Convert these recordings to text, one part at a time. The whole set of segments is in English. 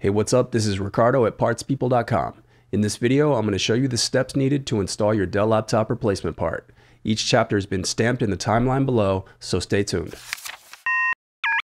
Hey, what's up? This is Ricardo at partspeople.com. In this video, I'm going to show you the steps needed to install your Dell laptop replacement part. Each chapter has been stamped in the timeline below, so stay tuned.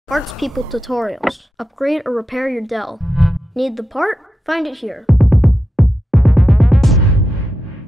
Parts People Tutorials. Upgrade or repair your Dell. Need the part? Find it here.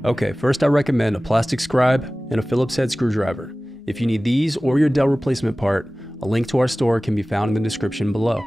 Okay, first I recommend a plastic scribe and a Phillips head screwdriver. If you need these or your Dell replacement part, a link to our store can be found in the description below.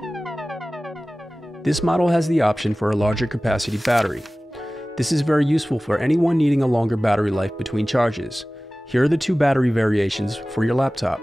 This model has the option for a larger capacity battery. This is very useful for anyone needing a longer battery life between charges. Here are the two battery variations for your laptop.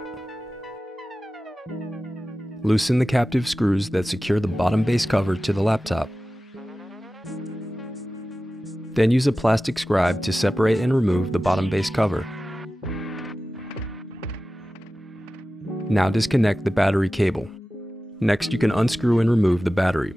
Loosen the captive screws that secure the bottom base cover to the laptop. Then use a plastic scribe to separate and remove the bottom base cover. Now disconnect the battery cable. Next you can unscrew and remove the battery.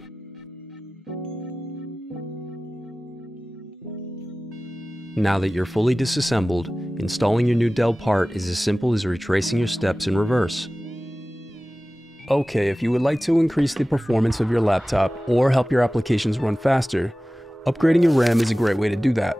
Now that you're fully disassembled, installing your new Dell part is as simple as retracing your steps in reverse. Okay, if you would like to increase the performance of your laptop or help your applications run faster, upgrading your RAM is a great way to do that.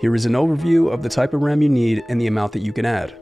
Here is an overview of the type of RAM you need and the amount that you can add.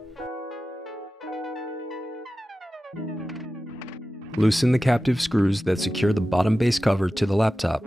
Loosen the captive screws that secure the bottom base cover to the laptop.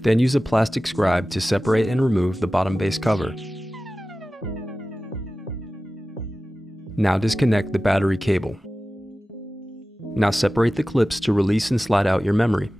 Then use a plastic scribe to separate and remove the bottom base cover. Now disconnect the battery cable. Now separate the clips to release and slide out your memory.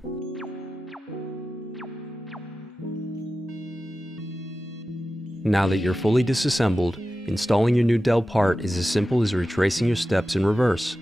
Now that you're fully disassembled, installing your new Dell part is as simple as retracing your steps in reverse.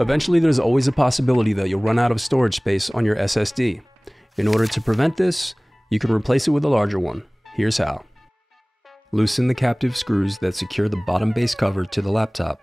Eventually there's always a possibility that you'll run out of storage space on your SSD. In order to prevent this, you can replace it with a larger one. Here's how. Loosen the captive screws that secure the bottom base cover to the laptop.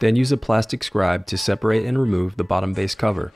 Then use a plastic scribe to separate and remove the bottom base cover.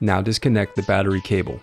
Now disconnect the battery cable.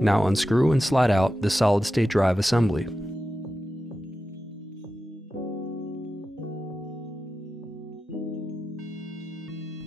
Now unscrew and slide out the solid state drive assembly.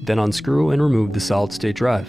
Then unscrew and remove the solid state drive.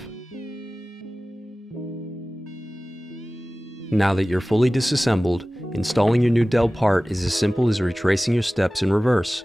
Now that you're fully disassembled, installing your new Dell part is as simple as retracing your steps in reverse.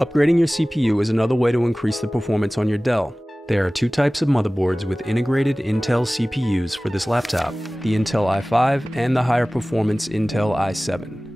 Upgrading your CPU is another way to increase the performance on your Dell. There are two types of motherboards with integrated Intel CPUs for this laptop, the Intel i5 and the higher performance Intel i7.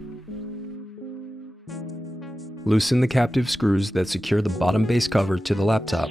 Loosen the captive screws that secure the bottom base cover to the laptop.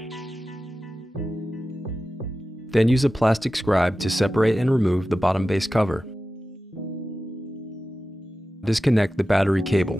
Then use a plastic scribe to separate and remove the bottom base cover. Disconnect the battery cable.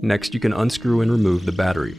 Next, you can unscrew and remove the battery.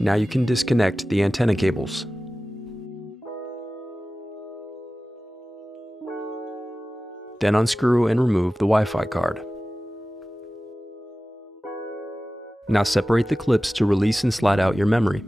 Now you can disconnect the antenna cables. Then unscrew and remove the Wi-Fi card. Now separate the clips to release and slide out your memory.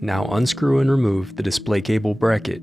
Now unscrew and remove the display cable bracket.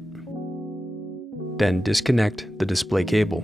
Then disconnect the display cable.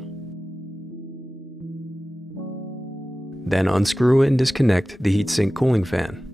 Then unscrew and disconnect the heatsink cooling fan.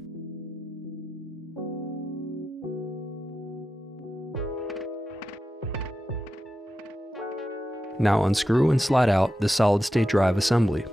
Now unscrew and slide out the solid state drive assembly.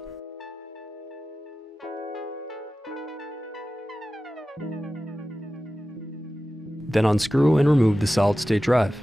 Then unscrew and remove the solid state drive.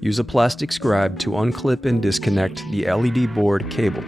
Use a plastic scribe to unclip and disconnect the LED board cable.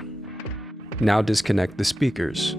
Now disconnect the speakers.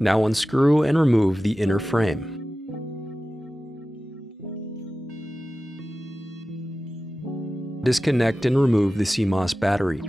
Now unscrew and remove the inner frame. Disconnect and remove the CMOS battery.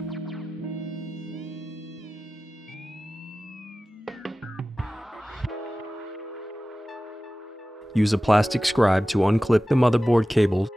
Use a plastic scribe to unclip the motherboard cable.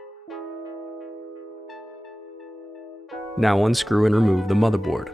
Now unscrew and remove the motherboard.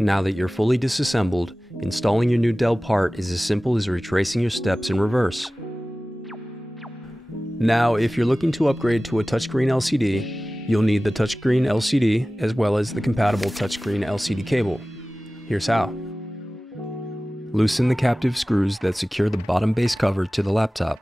Now that you're fully disassembled, installing your new Dell part is as simple as retracing your steps in reverse. Now, if you're looking to upgrade to a touchscreen LCD, you'll need the touchscreen LCD as well as the compatible touchscreen LCD cable. Here's how. Loosen the captive screws that secure the bottom base cover to the laptop.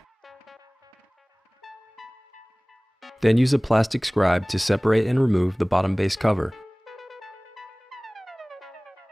Then use a plastic scribe to separate and remove the bottom base cover.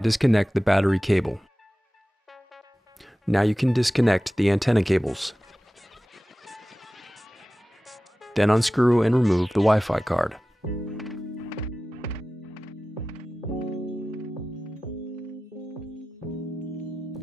Disconnect the battery cable. Now you can disconnect the antenna cables. Then unscrew and remove the Wi-Fi card.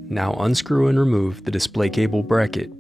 Now unscrew and remove the display cable bracket.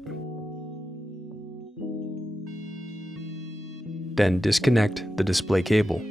Then disconnect the display cable.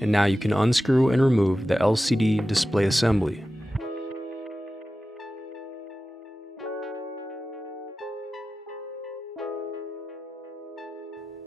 And now you can unscrew and remove the LCD display assembly.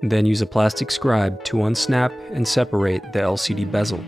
Then use a plastic scribe to unsnap and separate the LCD bezel,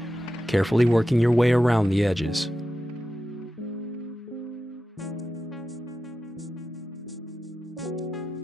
carefully working your way around the edges.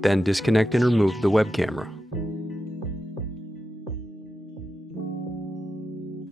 Then disconnect and remove the web camera.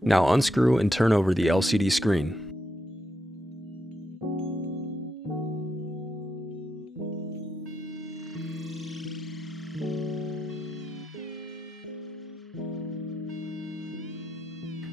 Now unscrew and turn over the LCD screen.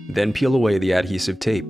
Then peel away the adhesive tape.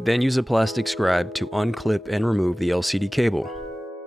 Then use a plastic scribe to unclip and remove the LCD cable.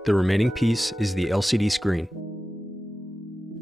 The remaining piece is the LCD screen.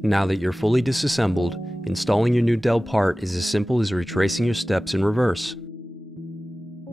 Now that you're fully disassembled, installing your new Dell part is as simple as retracing your steps in reverse.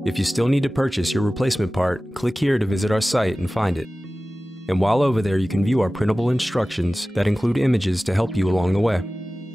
If you still need to purchase your replacement part, click here to visit our site and find it. And while over there, you can view our printable instructions that include images to help you along the way.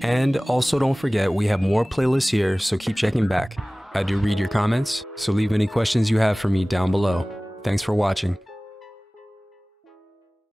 And also don't forget, we have more playlists here, so keep checking back. I do read your comments, so leave any questions you have for me down below. Thanks for watching.